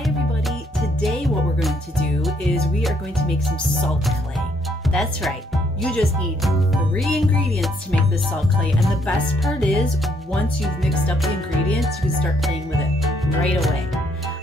Hi everybody. Today what we're going to do is we are going to make some salt clay. That's right. You just need three ingredients to make this salt clay and the best part is once you've mixed up the ingredients you can start playing with it right away.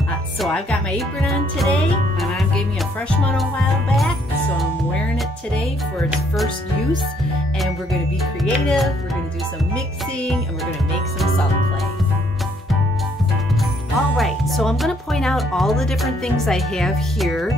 Uh, so I've got my apron on today and I gave me a fresh one a while back so I'm wearing it today for its first use and we're going to be creative, we're going to do some mixing and we're going to make some salt so I'm going to point out all the different things I have here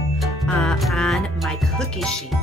uh, on my cookie sheet.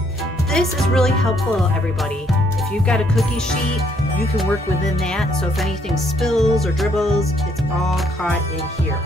This is really helpful, everybody. If you've got a cookie sheet, you can work within that. So if anything spills or dribbles, it's all caught in here.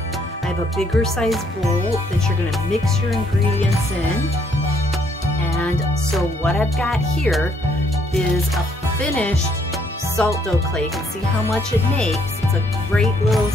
I have a bigger size bowl that you're going to mix your ingredients in. And so what I've got here is a finished salt dough clay. You can see how much it makes. It's a great little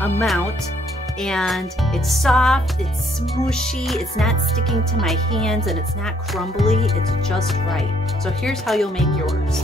amount and it's soft, it's smooshy, it's not sticking to my hands and it's not crumbly, it's just right. So here's how you'll make yours.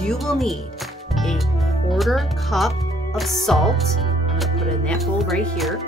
You will need a quarter cup of salt. I'm gonna put it in that bowl right here.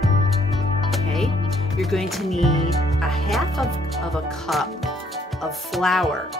Okay, you're going to need a half of, of a cup of flour.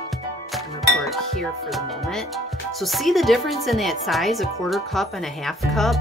I'm gonna pour it here for the moment. So see the difference in that size, a quarter cup and a half cup?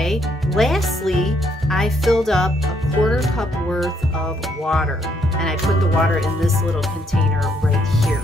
Okay? Lastly, I filled up a quarter cup worth of water and I put the water in this little container right here.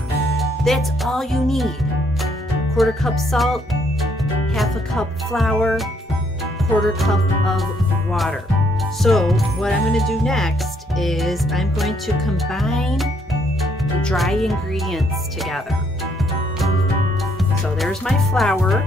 That's all you need. Quarter cup salt, half a cup flour, quarter cup of water. So what I'm going to do next is I'm going to combine the dry ingredients together. So there's my flour.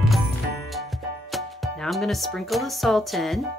Now I'm gonna sprinkle the salt in.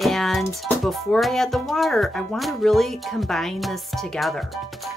And before I add the water, I wanna really combine this together.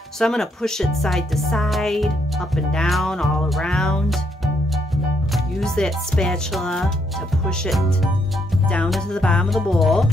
So I'm gonna push it side to side, up and down, all around. Use that spatula to push it down into the bottom of the bowl.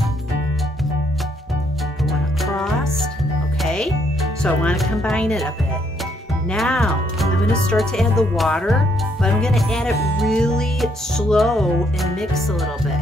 Going across, okay? So I wanna combine it a bit. Now, I'm gonna start to add the water but I'm gonna add it really slow and mix a little bit.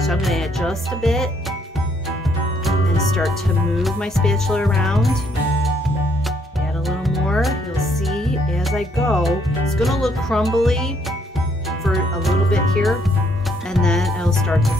So I'm gonna add just a bit and start to move my spatula around. Add a little more, you'll see as I go. It's gonna look crumbly for a little bit here and then it'll start to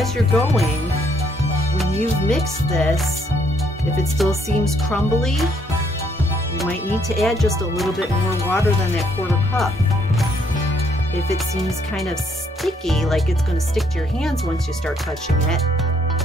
as you're going, when you've mixed this, if it still seems crumbly, you might need to add just a little bit more water than that quarter cup. If it seems kind of sticky, like it's going to stick to your hands once you start touching it,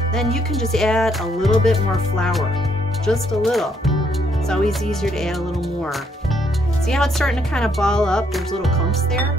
then you can just add a little bit more flour, just a little. It's always easier to add a little more. See how it's starting to kind of ball up? There's little clumps there.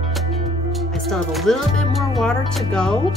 I still have a little bit more water to go.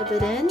Rest of it in.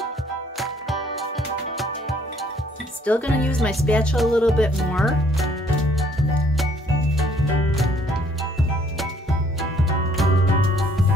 Still gonna use my spatula a little bit more.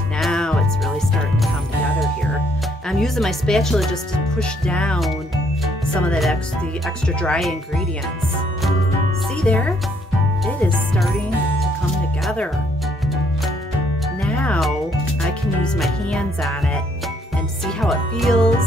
Now it's really starting to come together here. I'm using my spatula just to push down some of that ex the extra dry ingredients. See there? It is starting to come together. Now I can use my hands on it and see how it feels.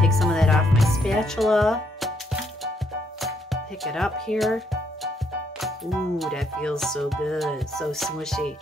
Take some of that off my spatula. Pick it up here. Ooh, that feels so good, so smushy.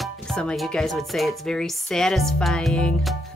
Like some of you guys would say it's very satisfying.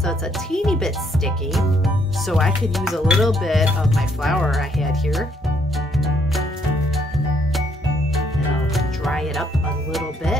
so it's a teeny bit sticky, so I could use a little bit of my flour I had here. And I'll dry it up a little bit.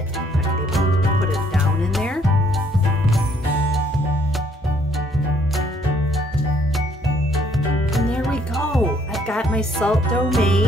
Got my salt dough made.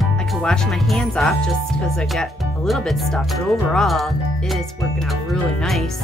I could wash my hands off just because I got a little bit stuck, but overall, it is working out really nice.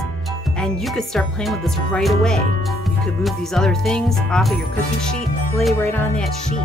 And you could start playing with this right away. You could move these other things off of your cookie sheet, play right on that sheet.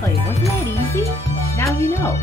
Wasn't that easy? Now you know.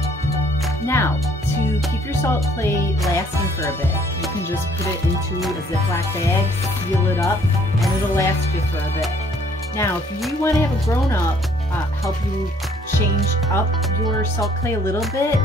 Now, to keep your salt clay lasting for a bit, you can just put it into a Ziploc bag, seal it up, and it'll last you for a bit. Now, if you want to have a grown-up uh, help you change up your salt clay a little bit,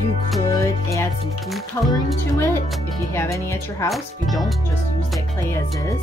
you could add some food coloring to it if you have any at your house. If you don't, just use that clay as is.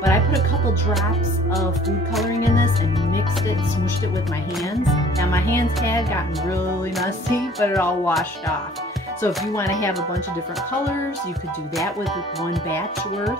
But I put a couple drops of food coloring in this and mixed it, smooshed it with my hands. Now my hands had gotten really messy, but it all washed off. So if you want to have a bunch of different colors, you could do that with one batch worth.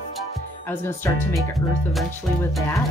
I was going to start to make an earth eventually with that.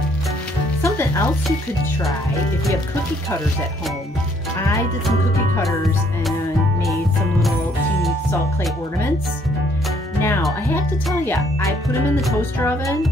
Something else you could try, if you have cookie cutters at home, I did some cookie cutters and made some little teeny salt clay ornaments. Now, I have to tell you, I put them in the toaster oven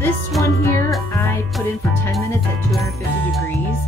this one here, I put in for 10 minutes at 250 degrees.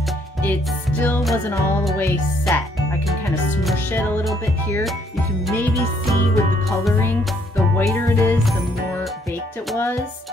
It still wasn't all the way set. I can kind of smush it a little bit here. You can maybe see with the coloring, the whiter it is, the more baked it was.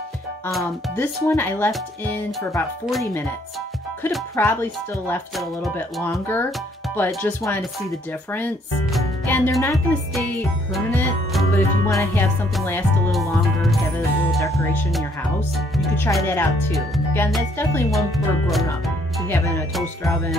Um, this one I left in for about 40 minutes. Could have probably still left it a little bit longer, but just wanted to see the difference. And they're not going to stay permanent, but if you want to have something last a little longer, have a little decoration in your house, you could try that out too. Again, that's definitely one for a grown-up. You have in a toaster oven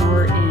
or in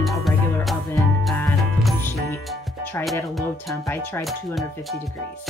It at a low temp. I tried 250 degrees.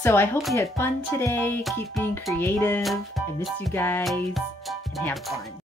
So I hope you had fun today. Keep being creative. I miss you guys and have fun.